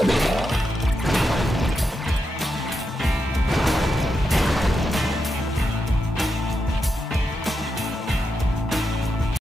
Oh,